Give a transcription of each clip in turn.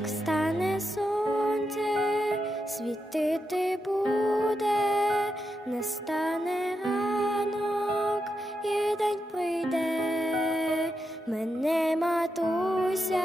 як стане сонце, світити буде, не стане ранок, і день прийде, мене матуся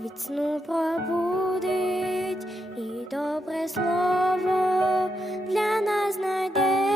від сну пробудить, і добре слово для нас знайде,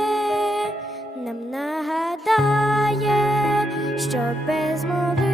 нам нагадає, що без молитви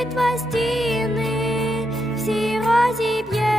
молитва стіни всі розіб'є,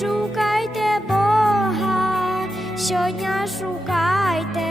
шукайте Бога, щодня шукайте,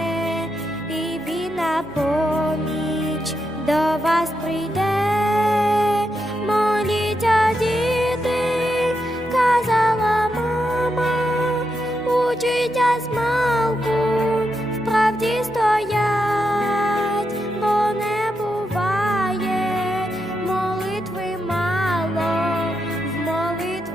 і він на поміч до вас прийде.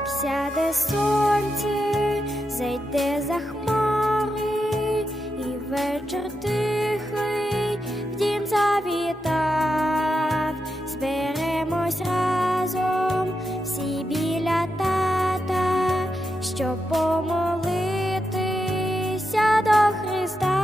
Як сяде сонце, зайде за хмари, і вечір тихий в дім завітав, зберемось разом всі біля тата, щоб помолитися до Христа,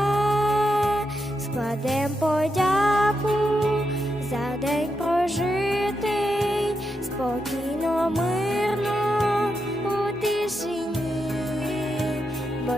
складем подяку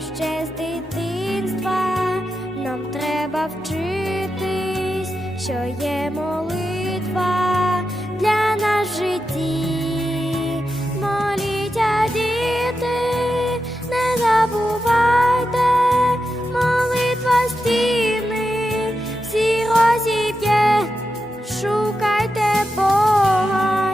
ще з дитинства. Нам треба вчитись, що є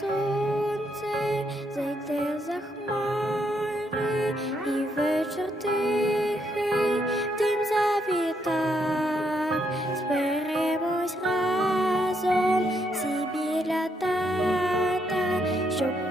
сонце зайде за хмари і вечір тихий тим завітав, зберемось разом всі біля тата, щоб.